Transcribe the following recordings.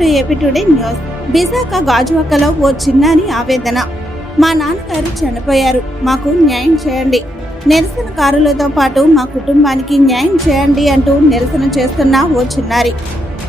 To AP today news. Visakha గాజువాకలో ఓ చిన్నారి ఆవేదన. మా నాన్నగారు చనిపోయారు. మాకు న్యాయం చేయండి. నిరసనకారులతో పాటు మా కుటుంబానికి న్యాయం చేయండి అంటూ నిరసన చేస్తున్న ఓ చిన్నారి.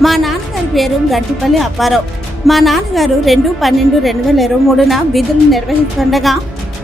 మా నాన్నగారి పేరు గంటిపల్లి అప్పారావు. మా నాన్నగారు రెండు పన్నెండు రెండు వేల ఇరవై మూడున విధులు నిర్వహిస్తుండగా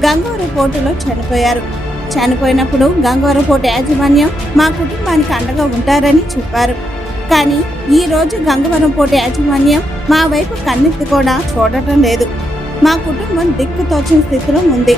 గంగవరం పోర్టులో చనిపోయారు. చనిపోయినప్పుడు గంగవరం పోర్టు యాజమాన్యం మా కుటుంబానికి అండగా ఉంటారని చెప్పారు. కానీ ఈ రోజు గంగవరం పోటీ యాజమాన్యం మా వైపు కన్నెత్తి కూడా చూడటం లేదు. మా కుటుంబం దిక్కు తోచిన స్థితిలో ఉంది.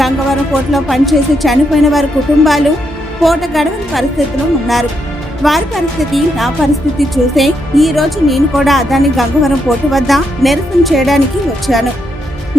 గంగవరం పోర్టులో పనిచేసి చనిపోయిన వారి కుటుంబాలు పూట గడవని పరిస్థితిలో ఉన్నారు. వారి పరిస్థితి నా పరిస్థితి చూసే ఈ రోజు నేను కూడా అదాని గంగవరం పోర్టు వద్ద నిరసన చేయడానికి వచ్చాను.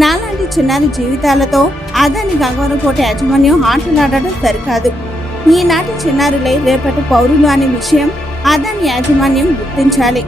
నాలాంటి చిన్నారి జీవితాలతో అదాని గంగవరం పోర్టు యాజమాన్యం ఆటలాడటం సరికాదు. ఈనాటి చిన్నారులే రేపటి పౌరులు అనే విషయం అదాని యాజమాన్యం గుర్తించాలి.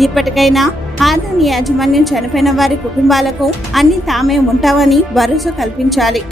ఇప్పటికైనా ఆదాని యాజమాన్యం చనిపోయిన వారి కుటుంబాలకు అన్ని తామే ఉంటామని భరోసా కల్పించాలి.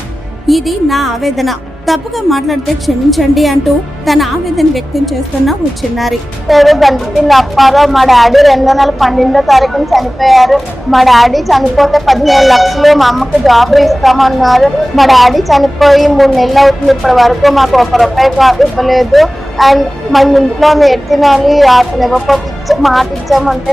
ఇది నా ఆవేదన. తప్పుగా మాట్లాడితే క్షమించండి అంటూ తన ఆవేదన వ్యక్తం చేస్తున్న ఓ చిన్నారి. పేరు గంటిపిల్లి అప్పారావు మా డాడీ రెండో నెల పన్నెండో తారీఖున చనిపోయారు. మా డాడీ చనిపోతే పదిహేను లక్షలు మా అమ్మకి జాబ్ ఇస్తామన్నారు. మా డాడీ చనిపోయి మూడు నెలలు అవుతుంది ఇప్పటి వరకు మాకు ఒక రూపాయి కాదు ఇవ్వలేదు. అండ్ మన ఇంట్లో ఎట్టి తినాలి అతను ఇవ్వకపోతే ఇచ్చ- మాట ఇచ్చామంటే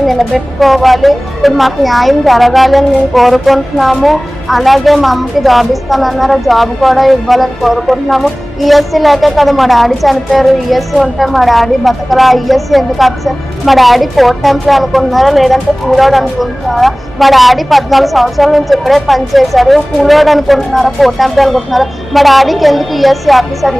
నిలబెట్టుకోవాలి. ఇప్పుడు మాకు న్యాయం జరగాలి అని మేము కోరుకుంటున్నాము. అలాగే మా అమ్మకి జాబ్ ఇస్తానన్నారు ఆ జాబ్ కూడా ఇవ్వాలని కోరుకుంటున్నాము. ఈఎస్సీ లేక కదా మా డాడీ చెప్పారు ఈఎస్సీ ఉంటే మా డాడీ బతకరా? ఈఎస్సీ ఎందుకు ఆఫీసర్ మా డాడీ ఫోర్త్ టెంపరీ అనుకుంటున్నారా? లేదంటే కూలోడ్ అనుకుంటున్నారా? మా డాడీ పద్నాలుగు సంవత్సరాల నుంచి ఇక్కడే పనిచేశారు. కూలోడ్ అనుకుంటున్నారా? ఫోర్త్ టెంపరీ అనుకుంటున్నారా? మా డాడీకి ఎందుకు ఈఎస్సీ ఆఫీసర్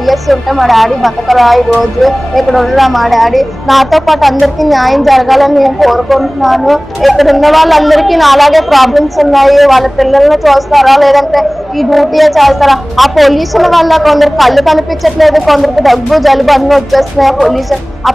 ఈఎస్సీ ఉంటే మా డాడీ బతకరా ఈ రోజు ఇక్కడ ఉండరా మా డాడీ? నాతో పాటు అందరికీ న్యాయం జరగాలని నేను కోరుకుంటున్నాను. ఇక్కడ ఉన్న వాళ్ళందరికీ నాలాగే ప్రాబ్లమ్స్ ఉన్నాయి. వాళ్ళ పిల్లల్ని చూస్తారా? లేదంటే ఈ డ్యూటీ చేస్తారా? ఆ పొల్యూషన్ వల్ల కొందరు కళ్ళు కనిపించట్లేదు. కొందరికి దగ్గు జలుబు అన్నీ వచ్చేస్తున్నాయి ఆ పొల్యూషన్ ఆ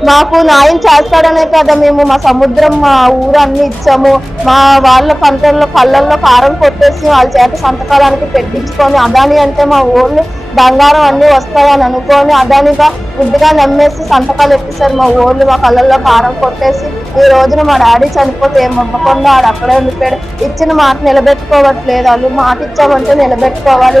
మాకు న్యాయం చేస్తాడనే కదా మేము మా సముద్రం మా ఊరు అన్ని ఇచ్చాము. మా వాళ్ళ పంటల్లో కళ్ళల్లో కారం కొట్టేసి వాళ్ళ చేత సంతకాలానికి పెట్టించుకొని అదాని అంటే మా ఊళ్ళు బంగారం అన్ని వస్తాయని అనుకొని అదానిగా గుడ్డిగా నమ్మేసి సంతకాలు ఎట్టేశారు మా ఊళ్ళు మా కళ్ళల్లో కారం కొట్టేసి. ఈ రోజున మా డాడీ చనిపోతే ఏం అమ్మకుండా ఆడు అక్కడే ఉండిపోయాడు. ఇచ్చిన మాట నిలబెట్టుకోవట్లేదు. వాళ్ళు మాట ఇచ్చామంటే నిలబెట్టుకోవాలి.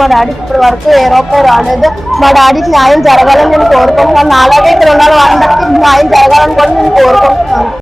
మా డాడీకి ఇప్పటి వరకు ఏ రూపాయి రాలేదు. మా డాడీకి న్యాయం జరగాలని నేను కోరుకుంటున్నాను. అలాగే ఇక్కడ ఉన్న వాళ్ళందరికీ న్యాయం జరగాలని కూడా నేను కోరుకుంటున్నాను.